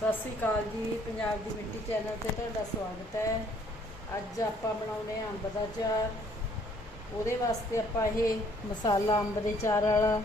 ਸਤਿ ਸ੍ਰੀ ਅਕਾਲ ਜੀ, ਪੰਜਾਬ ਦੀ ਮਿੱਟੀ ਚੈਨਲ ਤੇ ਤੁਹਾਡਾ ਸਵਾਗਤ ਹੈ। ਅੱਜ ਆਪਾਂ ਬਣਾਉਨੇ ਆਂ ਅੰਬ ਦਾ ਚਾਰ ਉਹਦੇ ਵਾਸਤੇ ਆਪਾਂ ਇਹ ਮਸਾਲਾ ਅੰਬ ਦੇ ਚਾਰ ਵਾਲਾ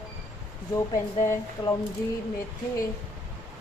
ਜੋ ਪੈਂਦਾ ਹੈ, ਕਲੌਂਜੀ, ਮੇਥੇ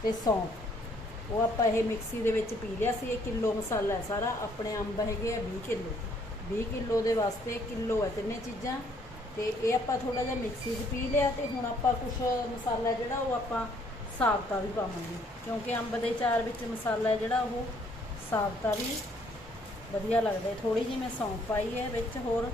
ਤੇ ਸੌਂਫ। ਉਹ ਆਪਾਂ ਇਹ ਮਿਕਸੀ ਦੇ ਵਿੱਚ ਪੀ ਲਿਆ ਸੀ, ਇਹ ਕਿਲੋ ਮਸਾਲਾ ਹੈ ਸਾਰਾ। ਆਪਣੇ ਅੰਬ ਹੈਗੇ ਆ 20 ਕਿਲੋ। 20 ਕਿਲੋ ਦੇ ਵਾਸਤੇ ਕਿਲੋ ਹੈ ਤਿੰਨੇ ਚੀਜ਼ਾਂ। ਤੇ ਇਹ ਆਪਾਂ ਥੋੜਾ ਜਿਹਾ ਮਿਕਸੀ 'ਚ ਪੀ ਲਿਆ ਤੇ ਹੁਣ ਆਪਾਂ ਕੁਝ ਮਸਾਲਾ ਜਿਹੜਾ ਉਹ ਆਪਾਂ ਸਾਬਤਾ ਵੀ ਪਾਵਾਂਗੇ। ਕਿਉਂਕਿ ਅੰਬ ਦੇ ਚਾਰ ਵਿੱਚ ਮਸਾਲਾ ਜਿਹੜਾ, ਉਹ ਸਾਬਤਾ ਵੀ ਵਧੀਆ ਲੱਗਦਾ ਹੈ। ਥੋੜੀ ਜਿਹੀ ਮੈਂ ਸੌਂਫ ਪਾਈ ਹੈ ਵਿੱਚ ਹੋਰ,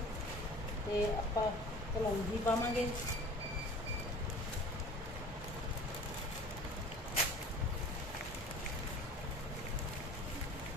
ਤੇ ਆਪਾਂ ਕਲੌਂਜੀ ਪਾਵਾਂਗੇ।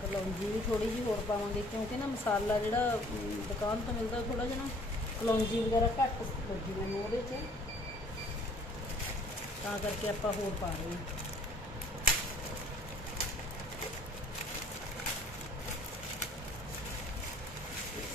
ਕਲੌਂਜੀ ਵੀ ਥੋੜੀ ਜਿਹੀ ਹੋਰ ਪਾਵਾਂਗੇ, ਕਿਉਂਕਿ ਨਾ ਮਸਾਲਾ ਜਿਹੜਾ ਦੁਕਾਨ ਤੋਂ ਮਿਲਦਾ ਥੋੜਾ ਜਿਹਾ ਨਾ, ਕਲੌਂਜੀ ਵਗੈਰਾ ਘੱਟ ਲੱਗੀ ਮੈਨੂੰ ਉਹਦੇ 'ਚ। ਤਾਂ ਕਰਕੇ ਆਪਾਂ ਹੋਰ ਪਾ ਰਹੇ ਹਾਂ।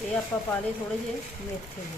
ਇਹ ਆਪਾਂ ਪਾ ਲਏ ਥੋੜੇ ਜਿਹੇ ਮੇਥੇ ਦੇ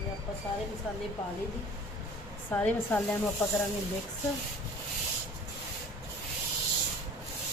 ਇਹ ਆਪਾਂ ਸਾਰੇ ਮਸਾਲੇ ਪਾ ਲਏ ਜੀ। ਸਾਰੇ ਮਸਾਲਿਆਂ ਨੂੰ ਆਪਾਂ ਕਰਾਂਗੇ ਮਿਕਸ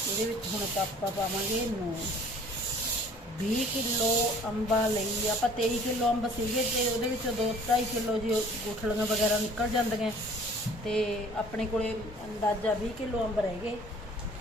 ਇਹਦੇ ਵਿੱਚ ਹੁਣ ਆਪਾਂ ਆਪਾਂ ਪਾਵਾਂਗੇ ਨੂਣ। 20 ਕਿਲੋ ਅੰਬਾਂ ਲਈ, ਆਪਾਂ 23 ਕਿਲੋ ਅੰਬ ਸੀਗੇ ਤੇ ਉਹਦੇ ਵਿੱਚੋਂ 2-2.5 ਕਿਲੋ ਜੀ ਗੁਠਲੀਆਂ ਵਗੈਰਾ ਨਿਕਲ ਜਾਂਦੀਆਂ ਤੇ ਆਪਣੇ ਕੋਲੇ ਅੰਦਾਜ਼ਾ 20 ਕਿਲੋ ਅੰਬ ਰਹਿ ਗਏ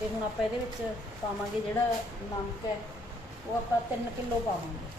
ਤੇ ਹੁਣ ਆਪਾਂ ਇਹਦੇ ਵਿੱਚ ਪਾਵਾਂਗੇ ਜਿਹੜਾ ਨਮਕ ਹੈ, ਉਹ ਆਪਾਂ 3 ਕਿਲੋ ਪਾਵਾਂਗੇ।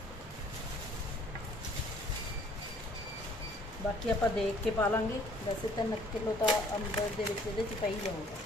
ਬਾਕੀ ਆਪਾਂ ਦੇਖ ਕੇ ਪਾ ਲਾਂਗੇ, ਵੈਸੇ 3 ਕਿਲੋ ਤਾਂ ਅੰਬ ਦੇ ਵਿੱਚ ਇਹਦੇ ਚ ਪਈ ਜਾਊਗਾ।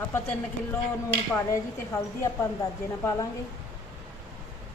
ਆਪਾਂ 3 ਕਿਲੋ ਨੂਣ ਪਾ ਲਿਆ ਜੀ ਤੇ ਹਲਦੀ ਆਪਾਂ ਅੰਦਾਜ਼ੇ ਨਾਲ ਪਾ ਲਾਂਗੇ।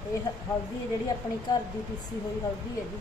ਇਹ ਹਲਦੀ ਹੈ ਜਿਹੜੀ ਆਪਣੀ ਘਰ ਦੀ ਪੀਸੀ ਹੋਈ ਹਲਦੀ ਹੈ ਜੀ।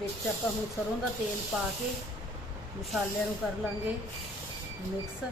ਵਿੱਚ ਆਪਾਂ ਹੁਣ ਸਰੋਂ ਦਾ ਤੇਲ ਪਾ ਕੇ ਮਸਾਲਿਆਂ ਨੂੰ ਕਰ ਲਾਂਗੇ। ਮਿਕਸ।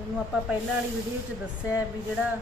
ਤੁਹਾਨੂੰ ਆਪਾਂ ਪਹਿਲਾਂ ਵਾਲੀ ਵੀਡੀਓ 'ਚ ਦੱਸਿਆ ਵੀ ਜਿਹੜਾ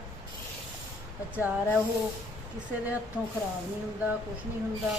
ਅਚਾਰ ਹੈ ਉਹ ਕਿਸੇ ਦੇ ਹੱਥੋਂ ਖਰਾਬ ਨਹੀਂ ਹੁੰਦਾ ਕੁਝ ਨਹੀਂ ਹੁੰਦਾ।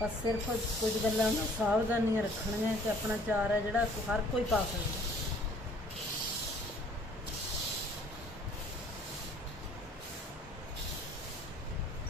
ਬਸ ਸਿਰਫ ਕੁਝ ਗੱਲਾਂ ਨੂੰ ਸਾਵਧਾਨੀਆਂ ਰੱਖਣੀਆਂ ਤੇ ਆਪਣਾ ਅਚਾਰ ਹੈ ਜਿਹੜਾ ਹਰ ਕੋਈ ਪਾ ਸਕਦਾ।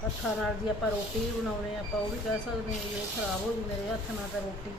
ਹੱਥਾਂ ਨਾਲ ਜੀ ਆਪਾਂ ਰੋਟੀ ਵੀ ਬਣਾਉਣੇ ਆਪਾਂ ਉਹ ਵੀ ਕਹਿ ਸਕਦੇ ਹਾਂ ਵੀ ਇਹ ਖਰਾਬ ਹੋ ਗਈ ਮੇਰੇ ਹੱਥ ਨਾਲ ਤਾਂ ਰੋਟੀ।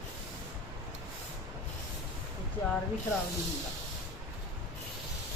ਚਾਰ ਵੀ ਖਰਾਬ ਨਹੀਂ ਹੁੰਦਾ।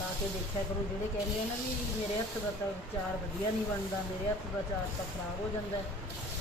ਤਾਂ ਕਿ ਦੇਖਿਆ ਕਰੋ ਜਿਹੜੇ ਕਹਿੰਦੇ ਆ ਨਾ ਵੀ ਮੇਰੇ ਹੱਥ ਦਾ ਤਾਂ ਚਾਰ ਵਧੀਆ ਨਹੀਂ ਬਣਦਾ ਮੇਰੇ ਹੱਥ ਦਾ ਚਾਰ ਤਾਂ ਖਰਾਬ ਹੋ ਜਾਂਦਾ ਹੈ,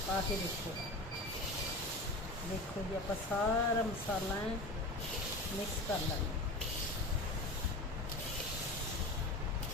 ਪਾ ਕੇ ਦੇਖੋ। ਦੇਖੋ ਜੀ ਆਪਾਂ ਸਾਰਾ ਮਸਾਲਾ ਮਿਕਸ ਕਰ ਲਾਂਗੇ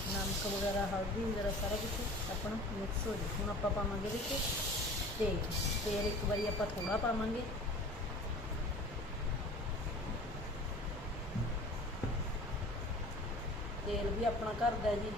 ਨਮਕ ਵਗੈਰਾ ਹਲਦੀ ਵਗੈਰਾ ਸਾਰਾ ਕੁਝ ਆਪਣਾ ਮਿਕਸ ਹੋ ਜਾਏ ਹੁਣ ਆਪਾਂ ਪਾਵਾਂਗੇ ਵਿੱਚ ਤੇਲ। ਤੇਲ ਇੱਕ ਵਾਰੀ ਆਪਾਂ ਥੋੜਾ ਪਾਵਾਂਗੇ। ਤੇਲ ਵੀ ਆਪਣਾ ਘਰ ਦਾ ਜੀ।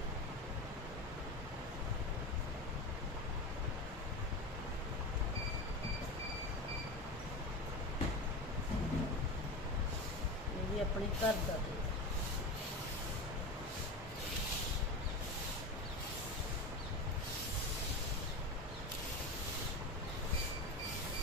ਇਹ ਵੀ ਆਪਣੇ ਘਰ ਦਾ ਤੇਲ।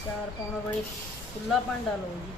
ਚਾਰ ਪਾਉਣ ਵੇਲੇ ਖੁੱਲਾ ਭਾਂਡਾ ਲਓ ਜੀ,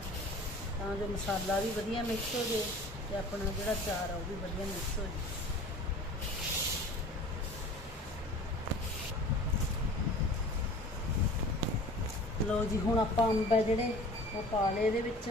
ਤਾਂ ਜੋ ਮਸਾਲਾ ਵੀ ਵਧੀਆ ਮਿਕਸ ਹੋ ਜਾਏ। ਤੇ ਆਪਣਾ ਜਿਹੜਾ ਚਾਰ ਆ ਉਹ ਵੀ ਵਧੀਆ ਮਿਕਸ ਹੋ ਜਾਏ ਲਓ ਜੀ, ਹੁਣ ਆਪਾਂ ਅੰਬ ਹੈ ਜਿਹੜੇ, ਉਹ ਪਾ ਲਏ ਇਹਦੇ ਵਿੱਚ।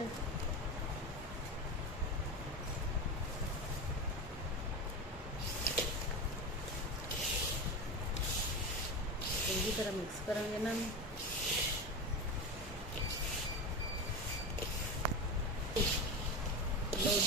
ਚੰਗੀ ਤਰ੍ਹਾਂ ਮਿਕਸ ਕਰਾਂਗੇ ਇਹਨਾਂ ਨੂੰ।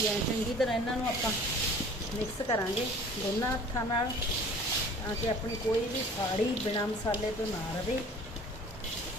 ਲਓ ਚੰਗੀ ਤਰ੍ਹਾਂ ਇਹਨਾਂ ਨੂੰ ਆਪਾਂ ਮਿਕਸ ਕਰਾਂਗੇ ਦੋਨਾਂ ਹੱਥਾਂ ਨਾਲ ਤਾਂ ਕਿ ਆਪਣੀ ਕੋਈ ਵੀ ਫਾੜੀ ਬਿਨਾਂ ਮਸਾਲੇ ਤੋਂ ਨਾ ਰਵੇ।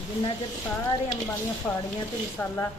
ਜਿੰਨਾ ਚਿਰ ਸਾਰੇ ਅੰਬਾਂ ਦੀਆਂ ਫਾੜੀਆਂ ਤੇ ਮਸਾਲਾ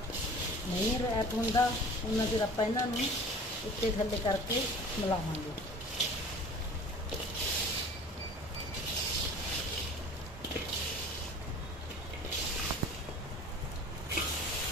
ਨਹੀਂ ਰੈਪ ਹੁੰਦਾ ਉਹਨਾਂ ਚਿਰ ਆਪਾਂ ਇਹਨਾਂ ਨੂੰ ਉੱਤੇ ਥੱਲੇ ਕਰਕੇ ਮਿਲਾਵਾਂਗੇ।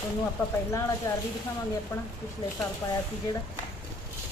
ਤੁਹਾਨੂੰ ਆਪਾਂ ਪਹਿਲਾਂ ਵਾਲਾ ਚਾਰ ਵੀ ਦਿਖਾਵਾਂਗੇ ਆਪਣਾ, ਪਿਛਲੇ ਸਾਲ ਪਾਇਆ ਸੀ ਜਿਹੜਾ।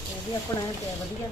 ਉਹ ਵੀ ਆਪਣਾ ਐਂ ਪਿਆ ਵਧੀਆ।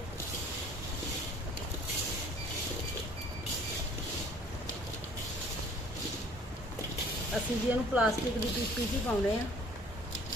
ਅਸੀਂ ਜੀ ਇਹਨੂੰ ਪਲਾਸਟਿਕ ਦੀ ਪੀਪੀ 'ਚ ਹੀ ਪਾਉਂਦੇ ਆ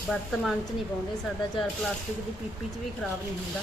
ਵਰਤਮਾਨ 'ਚ ਨਹੀਂ ਪਾਉਂਦੇ, ਸਾਡਾ ਚਾਰ ਪਲਾਸਟਿਕ ਦੀ ਪੀਪੀ 'ਚ ਵੀ ਖਰਾਬ ਨਹੀਂ ਹੁੰਦਾ।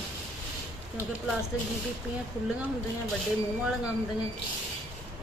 ਕਿਉਂਕਿ ਪਲਾਸਟਿਕ ਦੀ ਪੀਪੀਆਂ ਖੁੱਲੀਆਂ ਹੁੰਦੀਆਂ, ਵੱਡੇ ਮੂੰਹ ਵਾਲੀਆਂ ਹੁੰਦੀਆਂ।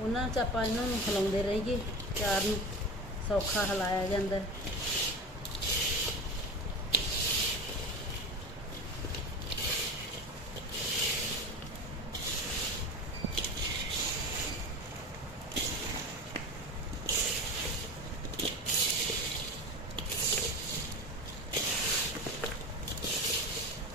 ਉਹਨਾਂ 'ਚ ਆਪਾਂ ਇਹਨਾਂ ਨੂੰ ਹਿਲਾਉਂਦੇ ਰਹੀਏ। ਚਾਰ ਨੂੰ ਸੌਖਾ ਹਿਲਾਇਆ ਜਾਂਦਾ ਹੈ।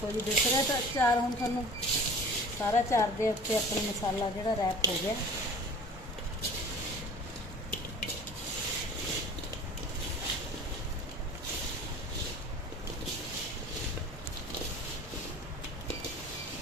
ਦੇਖੋ ਜੀ, ਦਿਖ ਰਿਹਾ ਤਾਂ ਚਾਰ ਹੁਣ ਤੁਹਾਨੂੰ ਸਾਰਾ ਚਾਰ ਦੇ ਉੱਤੇ ਆਪਣਾ ਮਸਾਲਾ ਜਿਹੜਾ ਰੈਪ ਹੋ ਗਿਆ।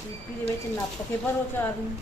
ਪੀਪੀ ਦੇ ਵਿੱਚ ਨੱਪ ਕੇ ਭਰੋ ਚਾਰ ਨੂੰ।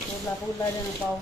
ਪੋਲਾ ਪੋਲਾ ਜਿਹਾ ਨਾ ਪਾਓ।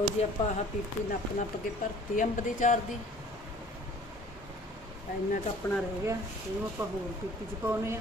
ਲਓ ਜੀ, ਆਪਾਂ ਆਹ ਪੀਪੀ ਨੱਪ ਨੱਪ ਕੇ ਭਰਤੀ ਅੰਬ ਦੀ ਚਾਰ ਦੀ। ਇੰਨਾ ਕੁ ਆਪਣਾ ਰਹਿ ਗਿਆ, ਇਹਨੂੰ ਆਪਾਂ ਹੋਰ ਪੀਪੀ ਚ ਪਾਉਨੇ ਆ।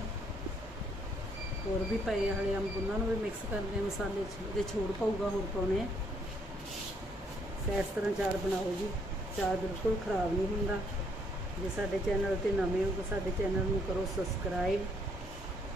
ਹੋਰ ਵੀ ਪਏ ਆ ਹਲੇ ਅੰਬ, ਉਹਨਾਂ ਨੂੰ ਵੀ ਮਿਕਸ ਕਰਦੇ ਆ, ਮਸਾਲੇ ਚ। ਉਹਦੇ ਛੋੜ ਪਊਗਾ, ਹੋਰ ਪਾਉਨੇ ਆ। ਇਸ ਤਰ੍ਹਾਂ ਚਾਰ ਬਣਾਓ ਜੀ। ਚਾਰ ਬਿਲਕੁਲ ਖਰਾਬ ਨਹੀਂ ਹੁੰਦਾ। ਜੇ ਸਾਡੇ ਚੈਨਲ ਤੇ ਨਵੇਂ ਹੋ ਤਾਂ ਸਾਡੇ ਚੈਨਲ ਨੂੰ ਕਰੋ ਸਬਸਕ੍ਰਾਈਬ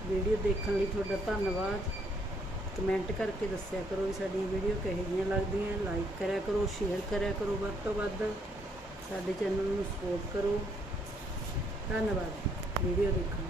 ਵੀਡੀਓ ਦੇਖਣ ਲਈ ਤੁਹਾਡਾ ਧੰਨਵਾਦ। ਕਮੈਂਟ ਕਰਕੇ ਦੱਸਿਆ ਕਰੋ ਵੀ ਸਾਡੀਆਂ ਵੀਡੀਓ ਕਿਹੋ ਜਿਹੀਆਂ ਲੱਗਦੀਆਂ ਲਾਈਕ ਕਰਿਆ ਕਰੋ ਸ਼ੇਅਰ ਕਰਿਆ ਕਰੋ ਵੱਧ ਤੋਂ ਵੱਧ। ਸਾਡੇ ਚੈਨਲ ਨੂੰ ਸਪੋਰਟ ਕਰੋ। ਧੰਨਵਾਦ। ਵੀਡੀਓ ਦੇਖਣ